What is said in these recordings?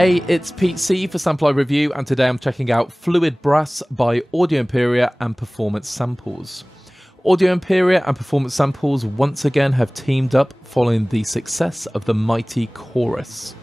Hey, it's Pete C for Sample Review, and today I'm checking out Fluid Brass by Audio Imperia and Performance Samples. Audio Imperia and Performance Samples once again have teamed up following the success of the mighty Chorus.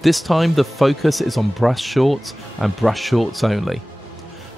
This time the focus is on brass shorts and brass shorts only.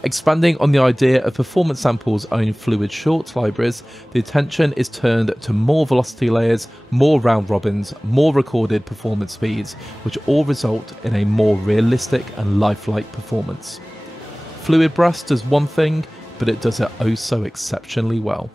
Expanding on the idea of Performance Sample's own fluid shorts libraries, the attention is turned to more velocity layers, more round robins, more recorded performance speeds, which all result in a more realistic and lifelike performance. Fluid Brass does one thing, but it does it oh so exceptionally well.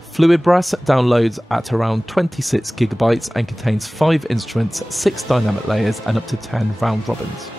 Fluid Brass downloads at around 26 gigabytes and contains 5 instruments, 6 dynamic layers, and up to 10 round robins.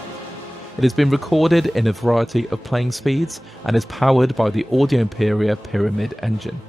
It has been recorded in a variety of playing speeds and is powered by the Audio Imperia Pyramid engine.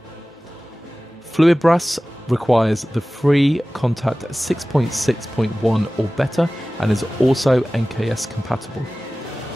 Fluid Brass requires the free Kontakt 6.6.1 or better and is also NKS compatible.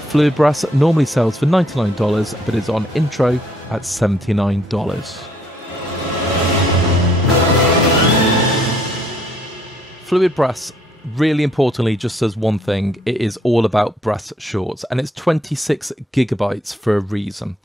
Fluid Brass normally sells for $99 but is on intro at $79. Fluid Brass really importantly just says one thing it is all about brass shorts and it's 26 gigabytes for a reason.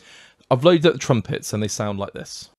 I've loaded up the trumpets and they sound like this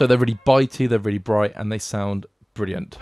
So they're really bitey, they're really bright, and they sound brilliant.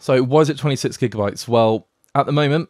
So why is it 26 gigabytes? Well, at the moment,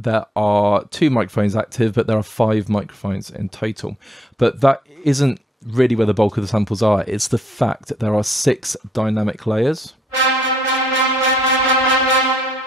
there are two microphones active, but there are five microphones in total. But that isn't really where the bulk of the samples are. It's the fact that there are six dynamic layers.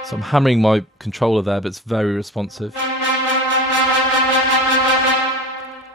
So I'm hammering my controller there, but it's very responsive.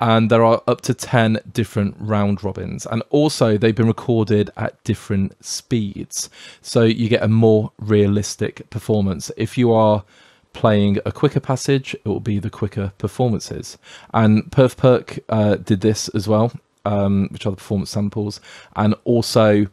And there are up to 10 different round robins. And also, they've been recorded at different speeds. So you get a more realistic performance. If you are playing a quicker passage, it will be the quicker performances. And Perf Perk uh, did this as well, um, which are the performance samples. And also,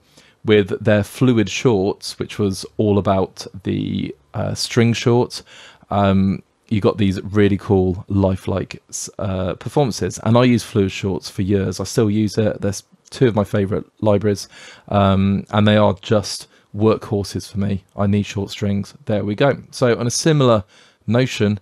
with their fluid shorts, which was all about the uh, string shorts. Um, you got these really cool lifelike uh, performances, and I use fluid shorts for years. I still use it. There's two of my favorite libraries, um, and they are just workhorses for me. I need short strings. There we go. So on a similar notion,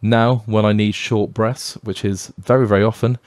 now when I need short breaths, which is very very often,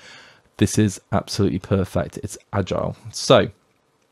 this is absolutely perfect. It's agile. So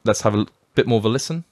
let's have a bit more of a listen.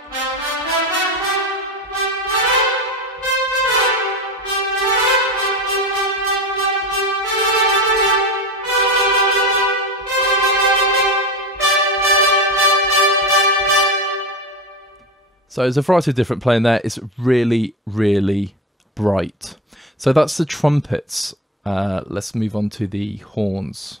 So there's a variety of different playing there. It's really, really bright. So that's the trumpets. Uh, let's move on to the horns.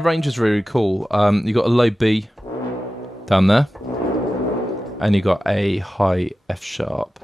The range is really cool. Um, you got a low B down there, and you got a high F sharp.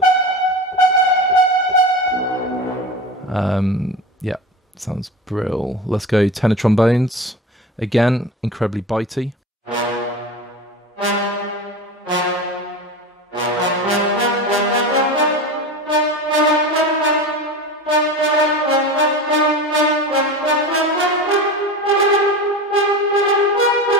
Um, yeah, sounds brill. Let's go tenor trombones. Again, incredibly bitey.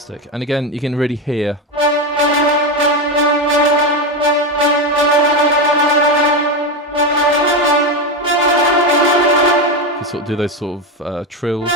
Fantastic. And again, you can really hear. You sort of do those sort of uh, trills.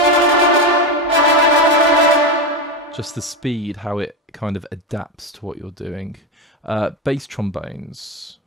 Just the speed, how it kind of adapts to what you're doing. Uh, bass trombones.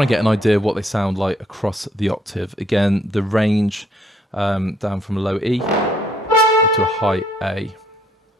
Trying to get an idea of what they sound like across the octave. Again, the range um, down from a low E to a high A.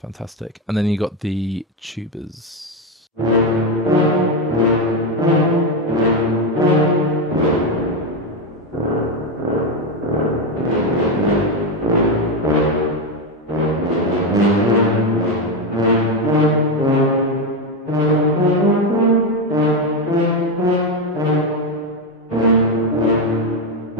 Fantastic. And then you got the tubas.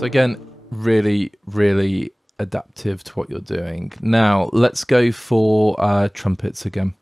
So again, really, really adaptive to what you're doing. Now let's go for uh, trumpets again.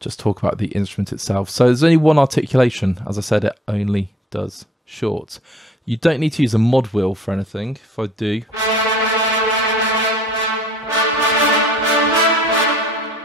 Just talk about the instrument itself. So there's only one articulation. As I said, it only does short. You don't need to use a mod wheel for anything. If I do,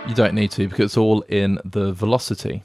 you don't need to because it's all in the velocity.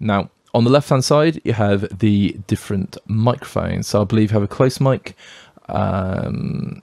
Now, on the left hand side, you have the different microphones. So I believe you have a close mic, um,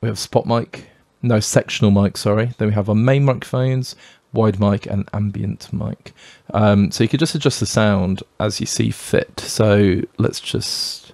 we have spot mic, no sectional mic, sorry. Then we have our main microphones, wide mic, and ambient mic. Um, so you could just adjust the sound as you see fit. So let's just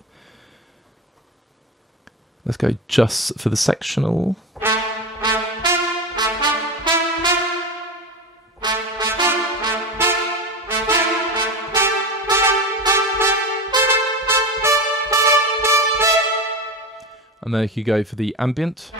let's go just for the sectional. You go for the ambient.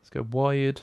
Let's go wide.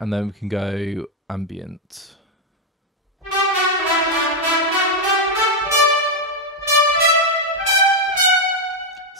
And then we can go ambient.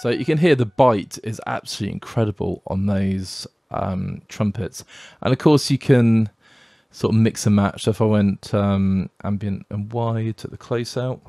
So you can hear the bite is absolutely incredible on those um, trumpets, and of course you can sort of mix and match. So if I went um, ambient and wide, took the close out.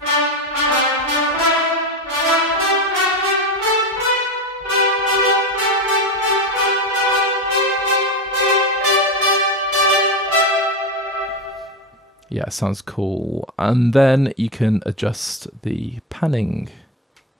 Yeah, sounds cool. And then you can adjust the panning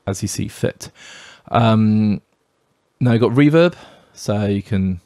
as you see fit. Um, now you've got reverb, so you can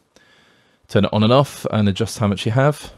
turn it on and off and adjust how much you have.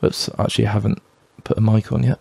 Whoops, actually I haven't put a mic on yet.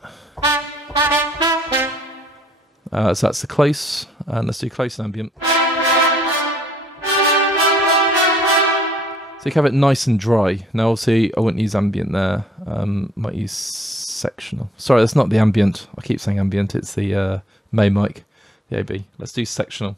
Uh, so that's the close, and let's do close and ambient. So you can have it nice and dry. Now obviously I wouldn't use ambient there, um, might use sectional. Sorry, that's not the ambient. I keep saying ambient, it's the uh, main mic. AB. Let's do sectional.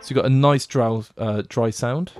So you've got a nice dry, uh, dry sound.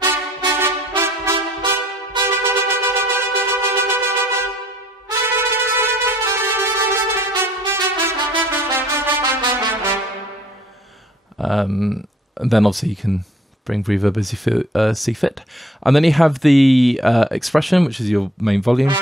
Um, and then obviously you can bring reverb as you feel, uh, see fit. And then you have the uh, expression, which is your main volume.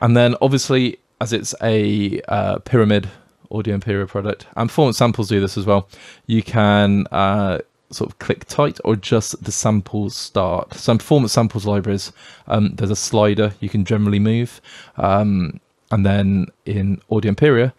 And then obviously, as it's a uh, pyramid Audio Imperia product, and performance samples do this as well, you can uh, sort of click tight or just the samples start. Some performance samples libraries, um, there's a slider you can generally move. Um, and then in Audio Imperia,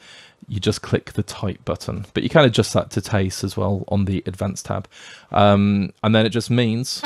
you just click the tight button. But you can adjust that to taste as well on the advanced tab. Um, and then it just means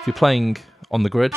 if you're playing on the grid,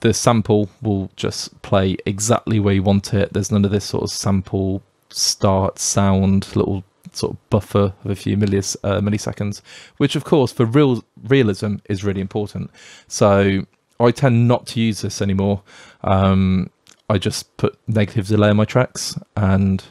the sample will just play exactly where you want it. There's none of this sort of sample start sound little sort of buffer of a few millis, uh, milliseconds, which of course for real realism is really important. So I tend not to use this anymore. Um, I just put negative delay on my tracks and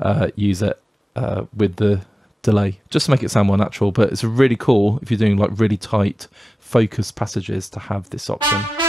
uh, use it uh, with the delay just to make it sound more natural. But it's really cool if you're doing like really tight focus passages to have this option.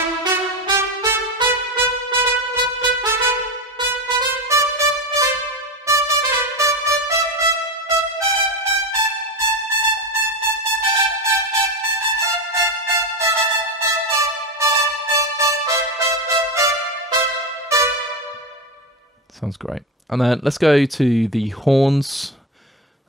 Sounds great. And then let's go to the horns.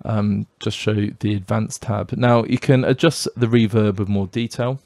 Um, just show the advanced tab. Now you can adjust the reverb with more detail.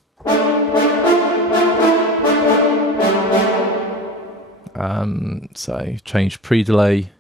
Um, so change pre-delay,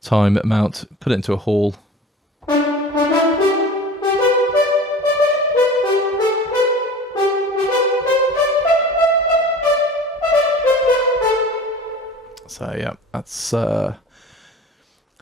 time amount, put it into a hall. So yeah, that's uh,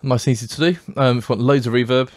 nice and easy to do. Um, if you want loads of reverb,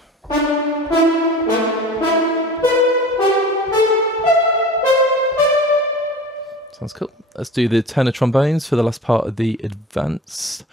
sounds cool. Let's do the tenor trombones for the last part of the advanced.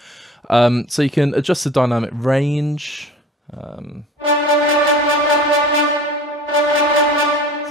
Um, so you can adjust the dynamic range. Um, so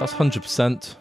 that's 100%.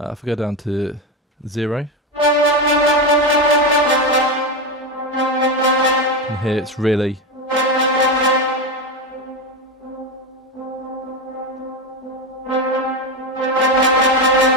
Uh, if I go down to zero, here it's really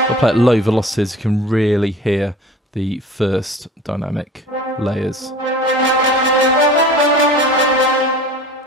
I play at low velocities you can really hear the first dynamic layers.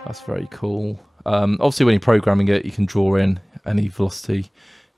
That's very cool. Um, obviously when you're programming it you can draw in any velocity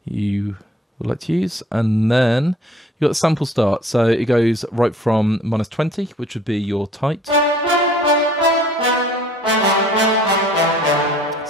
you would like to use. And then you've got sample start. So it goes right from minus 20 which would be your tight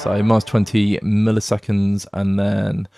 So minus 20 milliseconds and then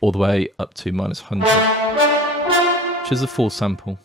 all the way up to minus 100, which is a full sample.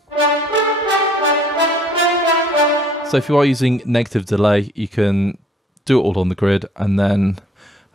So if you are using negative delay, you can do it all on the grid and then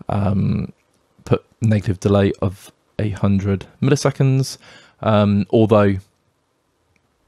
um, put negative delay of 100 milliseconds. Um, although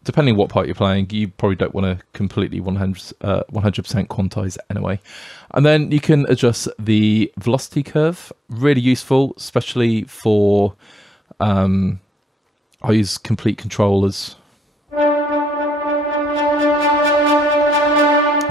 depending what part you're playing, you probably don't want to completely 100 uh, 100% quantize anyway. And then you can adjust the velocity curve. Really useful, especially for um, I use complete controllers.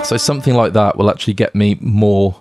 So something like that will actually get me more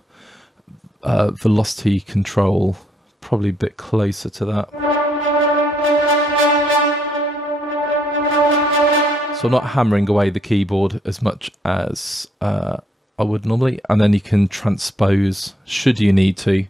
uh, velocity control, probably a bit closer to that. So I'm not hammering away the keyboard as much as uh, I would normally. And then you can transpose should you need to.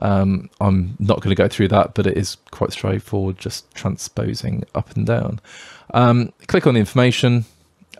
Um, I'm not going to go through that, but it is quite straightforward, just transposing up and down. Um, click on the information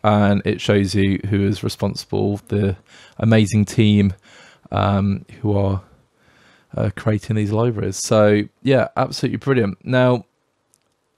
and it shows you who is responsible, the amazing team um, who are uh, creating these libraries. So yeah, absolutely brilliant. Now,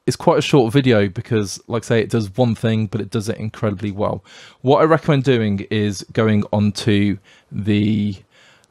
it's quite a short video because like I say it does one thing but it does it incredibly well. What I recommend doing is going onto the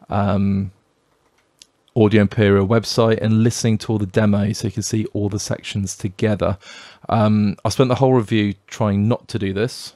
um, Audio Imperia website and listening to all the demos so you can see all the sections together. Um, I spent the whole review trying not to do this.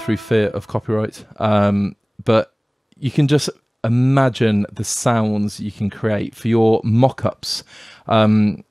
Through fear of copyright. Um, but you can just imagine the sounds you can create for your mock-ups. Um,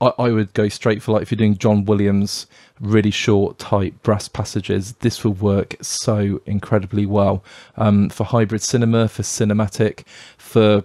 I, I, would go straight for like if you're doing John Williams really short tight brass passages this will work so incredibly well. Um, for hybrid cinema for cinematic for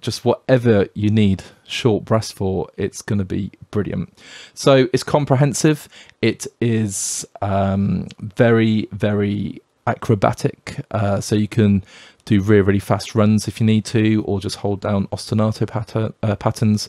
just whatever you need short brass for it's going to be brilliant. So it's comprehensive. It is um, very very acrobatic uh, so you can do really really fast runs if you need to or just hold down ostinato uh, patterns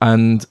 and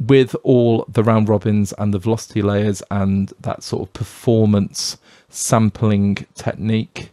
with all the round robins and the velocity layers and that sort of performance sampling technique,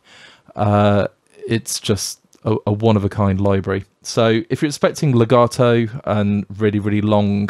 uh, it's just a, a one of a kind library. So if you're expecting legato and really, really long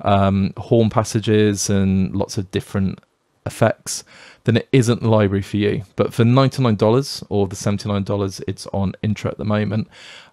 um, horn passages and lots of different effects, then it isn't the library for you. But for $99 or the $79 it's on intro at the moment,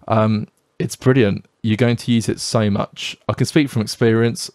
um, it's brilliant. You're going to use it so much. I can speak from experience.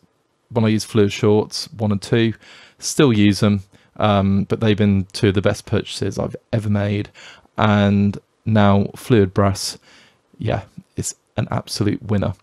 When I use Fluid Shorts 1 and 2, still use them, um, but they've been two of the best purchases I've ever made. And now Fluid Brass, yeah, it's an absolute winner.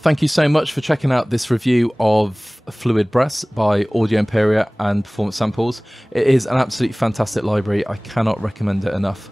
Thank you so much for checking out this review of Fluid Brass by Audio Imperia and Performance Samples. It is an absolutely fantastic library. I cannot recommend it enough.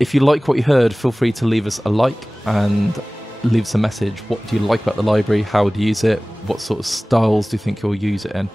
If you like what you heard, feel free to leave us a like and leave us a message. What do you like about the library? How would you use it? What sort of styles do you think you'll use it in?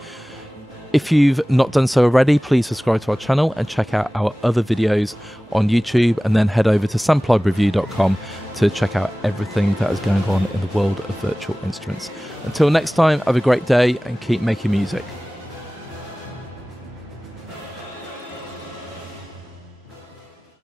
If you've not done so already, please subscribe to our channel and check out our other videos on YouTube and then head over to samplelibraryreview.com to check out everything that is going on in the world of virtual instruments. Until next time, have a great day and keep making music.